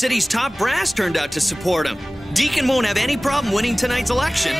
city's top brass turned out to support him. Deacon won't have any problem winning tonight's election.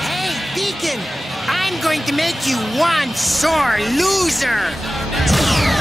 Hey, Deacon, I'm going to make you one sore loser.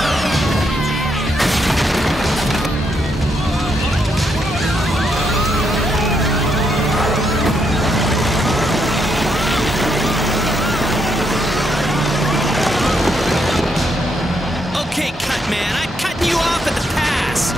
Okay, cut man, I'm cutting you off at the pass.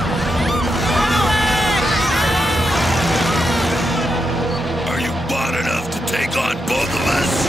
Are you bought enough to take on both of us?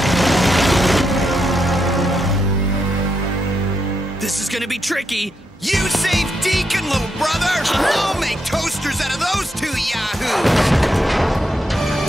This is gonna be tricky. You save Deacon, little brother! I'll make toasters out of those two yahoos!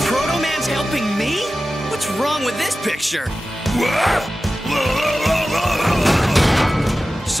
Proto Man's helping me? What's wrong with this picture?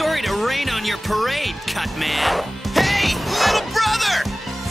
Sorry to rain on your parade, cut man. Hey, little brother!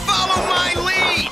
Follow my lead!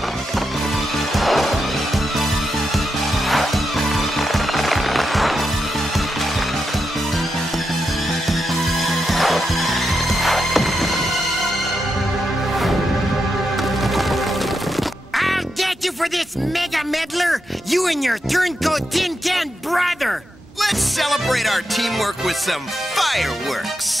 I'll get you for this mega meddler. You and your turncoat tin can brother. Let's celebrate our teamwork with some fireworks.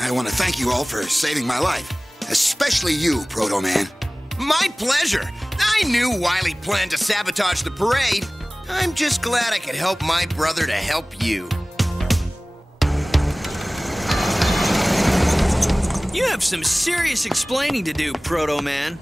I want to thank you all for saving my life. Especially you, Proto Man. My pleasure. I knew Wily planned to sabotage the parade. I'm just glad I could help my brother to help you. You have some serious explaining to do, Proto Man.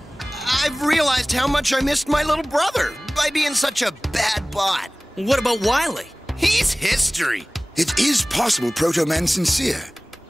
I've realized how much I missed my little brother by being such a bad bot. What about Wily? He's history. It is possible Proto Man's sincere.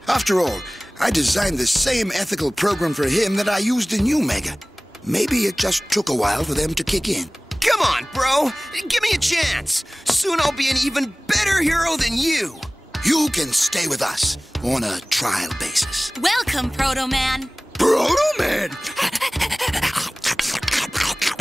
After all, I designed the same ethical program for him that I used in you, Mega. Maybe it just took a while for them to kick in. Come on, bro. Give me a chance. Soon I'll be an even better hero than you. You can stay with us on a trial basis. Welcome, Proto Man. Proto Man!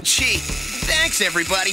Gee, thanks, everybody.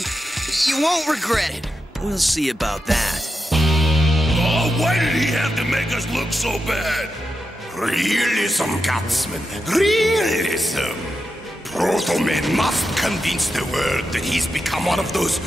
You won't regret it. We'll see about that. Oh, why did he have to make us look so bad? Realism, Gutsman. Realism. Proto-Man must convince the world that he's become one of those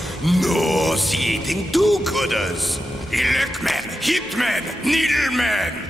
nauseating do-gooders. Electman, Hitman, Needleman.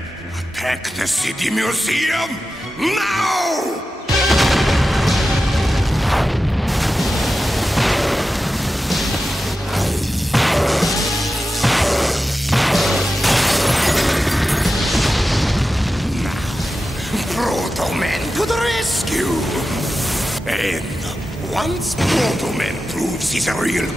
Attack the City Museum now!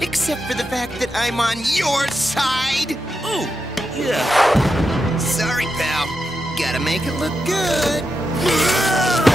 Except for the fact that I'm on your side. Oh, yeah. Sorry, pal. Gotta make it look good.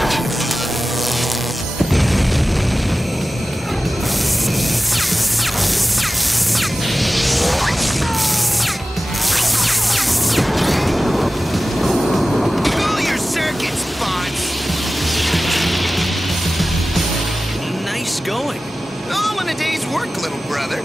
Work, little brother.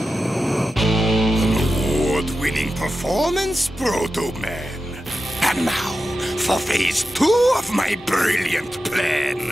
An Award-winning performance, Proto-Man. And now, for phase two of my brilliant plan.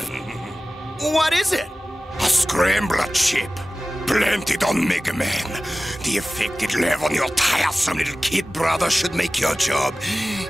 What is it? A scrambler chip planted on Mega Man. The effect it'll have on your tiresome little kid brother should make your job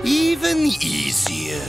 even easier.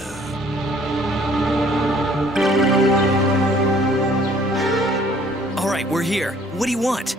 Right, we're here. What do you want?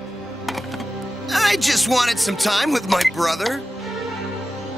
I just wanted some time with my brother.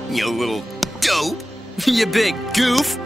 You little dope. you big goof.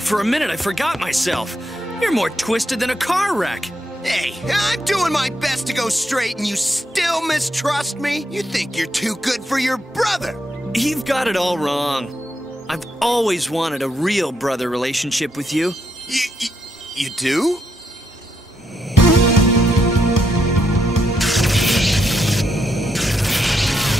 For a minute, I forgot myself. You're more twisted than a car wreck. Hey, I'm doing my best to go straight and you still mistrust me? You think you're too good for your brother. You've got it all wrong. I've always wanted a real brother relationship with you. You, you, you do?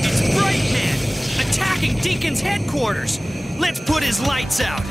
It's Brightman, attacking Deacon's headquarters. Let's put his lights out.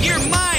You're mine,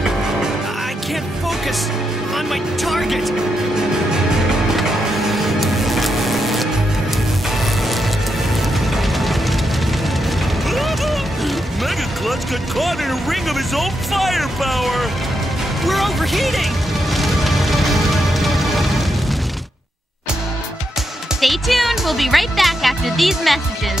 tuned. We'll be right back after these messages.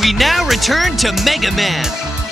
We now return to Mega Man.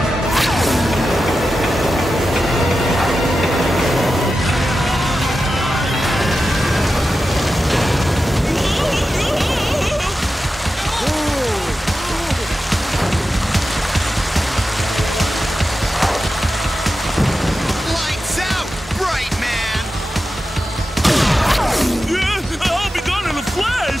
A.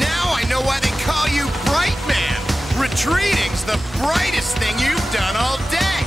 Now I know why they call you Bright Man. Retreating's the brightest thing you've done all day.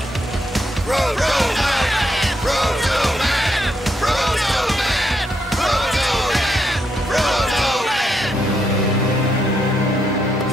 Proto Man! Proto Man! Proto Man! Proto Man! Proto Man!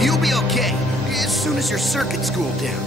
You'll be okay as soon as your circuit's cooled down.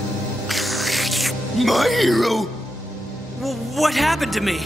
My hero. W- what happened to me?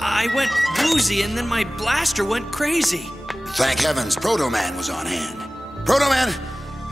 I I went woozy and then my blaster went crazy. Thank heavens Proto Man was on hand. Proto Man,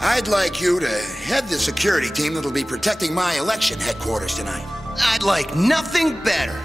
I'd like you to head the security team that'll be protecting my election headquarters tonight. I'd like nothing better.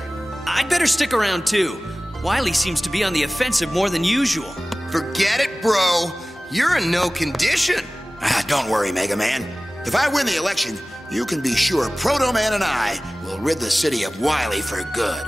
I'd better stick around too. Wily seems to be on the offensive more than usual. Forget it, bro. You're in no condition. Ah, don't worry, Mega Man. If I win the election, you can be sure Proto Man and I will rid the city of Wily for good.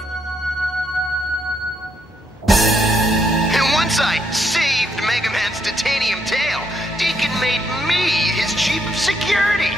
Made me his chief of security.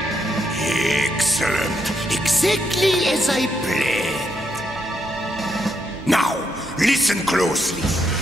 Excellent. Exactly as I planned. Now, listen closely.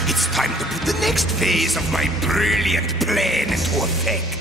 It's time to put the next phase of my brilliant plan into effect.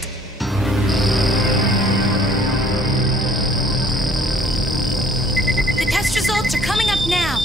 The test results are coming up now.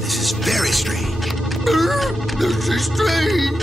This is very strange. This is strange.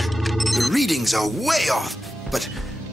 The readings are way off, but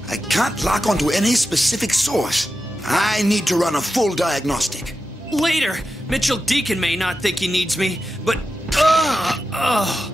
I can't lock onto any specific source. I need to run a full diagnostic. Later, Mitchell Deacon may not think he needs me, but ugh, ugh.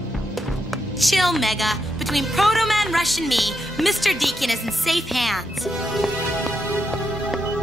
Chill, Mega. Between Proto Man, Rush, and me, Mr. Deacon is in safe hands.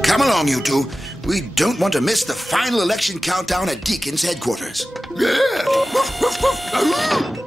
Come along, you two. We don't want to miss the final election countdown at Deacon's headquarters.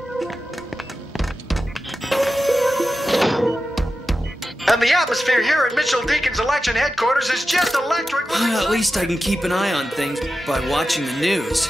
And the atmosphere here at Mitchell Deacon's election headquarters is just electric. with At least I can keep an eye on things by watching the news.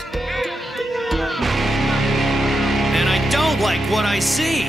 And I don't like what I see.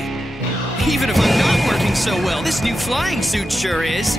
Even if I'm not working so well, this new flying suit sure is.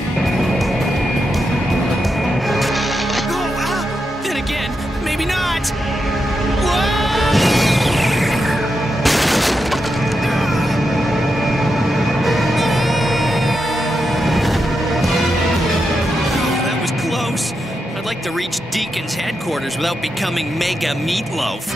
Like to reach Deacon's headquarters without becoming Mega Meatloaf.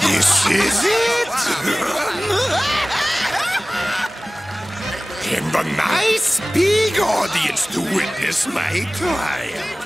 This is it! and the nice big audience to witness my triumph.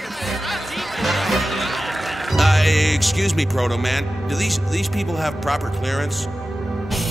Uh, excuse me, Proto Man. Do these these people have proper clearance?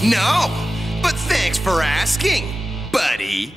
No, but thanks for asking, buddy.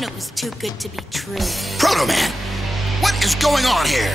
Known it was too good to be true. Proto Man, what is going on here?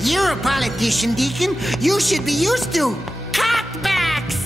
You're a politician, Deacon. You should be used to cutbacks.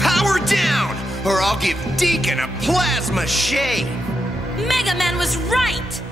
Power down, or I'll give Deacon a plasma shave. Mega Man was right!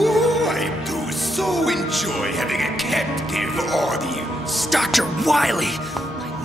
Oh, I do so enjoy having a captive audience. Dr. Wily!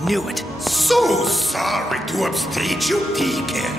I knew it. So sorry to upstage you, Deacon.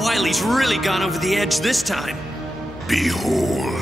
Wily's really gone over the edge this time. Behold,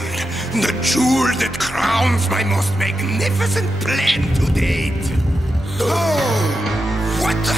the jewel that crowns my most magnificent plan to date. Oh, what the?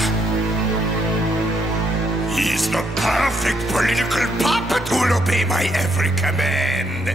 He's the perfect political puppet who'll obey my every command.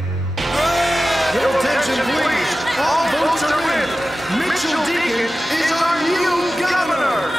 Attention, please. All votes are in. Mitchell Deacon is our new governor.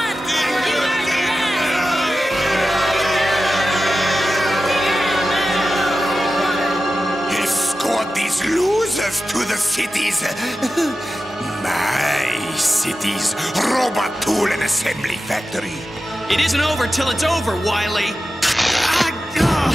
Escort these losers to the cities. my cities, robot tool and assembly factory. It isn't over till it's over, Wily. Ah,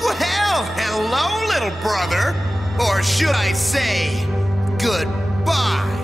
well, hello, little brother. Or should I say, goodbye.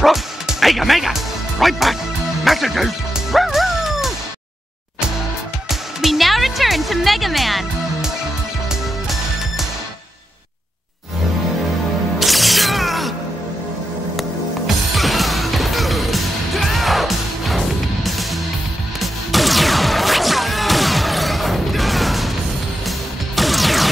Mega, mega! Right back! Messages!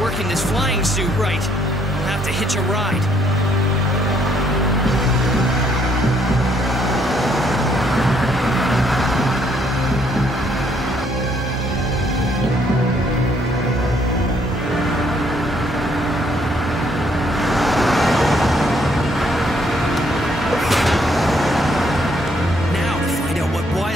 Working this flying suit right. I'll have to hitch a ride.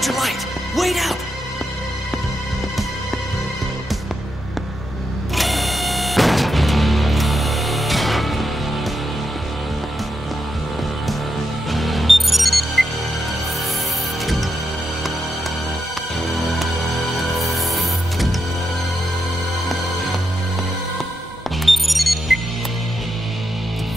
Dr. Light, wait up!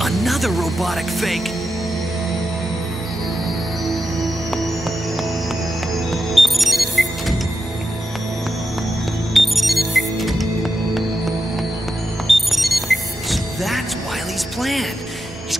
Another robotic fake.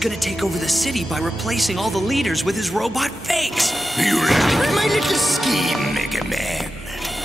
Gonna take over the city by replacing all the leaders with his robot fakes. You like my little scheme, Mega Man?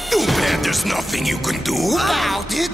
Too bad there's nothing you can do about it.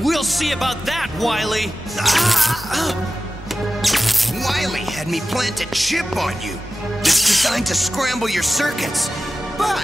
We'll see about that, Wily. Wily had me plant a chip on you. It's designed to scramble your circuits. But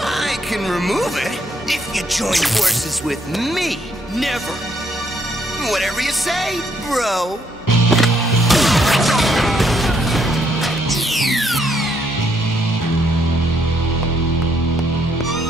I can remove it if you join forces with me. Never. Whatever you say, bro.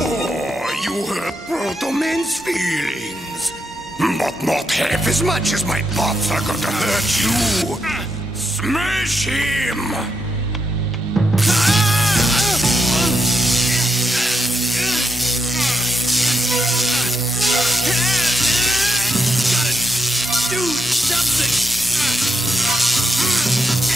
Oh, You hurt Proto Man's feelings. But not half as much as my bots are going to hurt you. Smash him!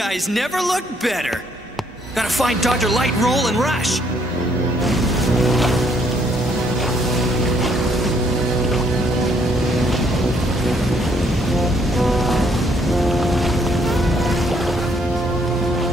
Guys never look better. Gotta find Dr. Light, Roll, and Rush.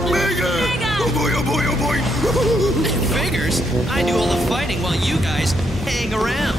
Mega! Oh boy, oh boy, oh boy! Figures. I do all the fighting while you guys hang around.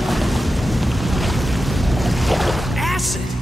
Acid.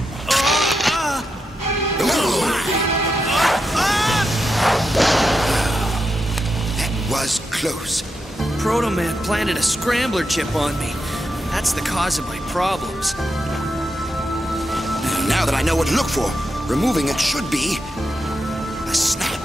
Was close. Proto Man planted a scrambler chip on me. That's the cause of my problems. Now that I know what to look for, removing it should be a snap.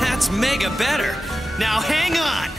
That's mega better. Now hang on.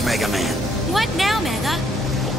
Your Mega Man. What now, Mega?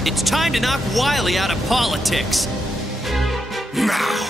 It's time to knock Wily out of politics. Now,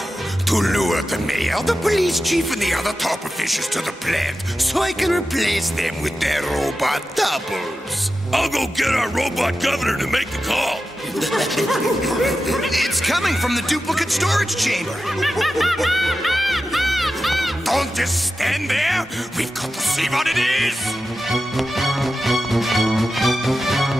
to lure the mayor, the police chief, and the other top officials to the plant so I can replace them with their robot doubles. I'll go get our robot governor to make the call. It's coming from the duplicate storage chamber. Don't just stand there. We've got to see what it is.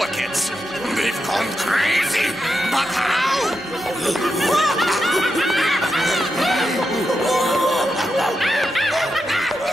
Duplicates. They've gone crazy. But how?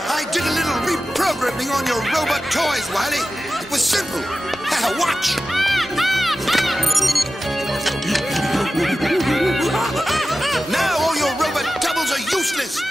I did a little reprogramming on your robot toys, Wily. It was simple. Watch. now all your robot doubles are useless.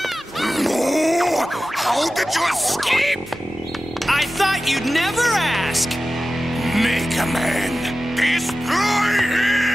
No! How did you escape? I thought you'd never ask. Mega Man, destroy him!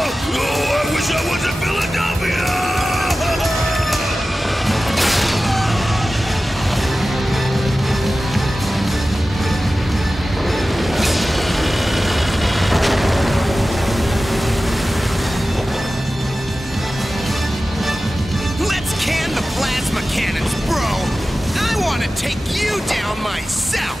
You down myself.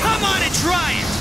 Come on and try it.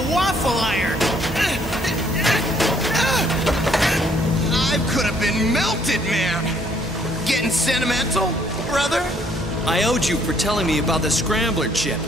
A waffle iron. I could have been melted, man. Getting sentimental, brother? I owed you for telling me about the scrambler chip.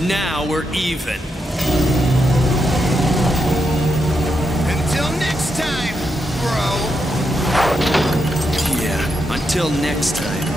Now we're even. Until next time, bro. Yeah, until next time,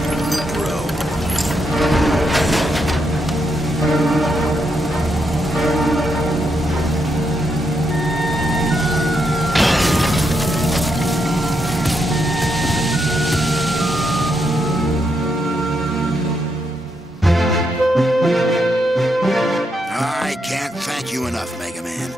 thank you enough, Mega Man.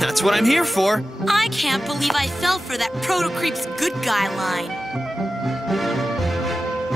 That's what I'm here for. I can't believe I fell for that Proto Creep's good guy line.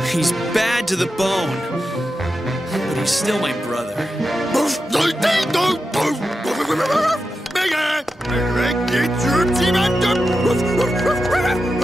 He's bad to the bone. But he's still my brother.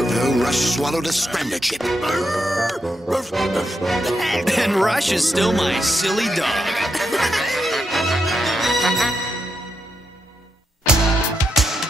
No Rush swallowed a scrambler chip. And Rush is still my silly dog.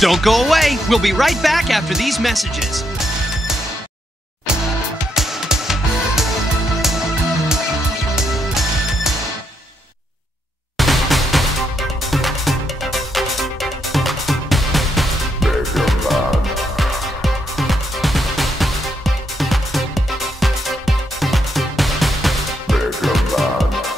Don't go away. We'll be right back after these messages.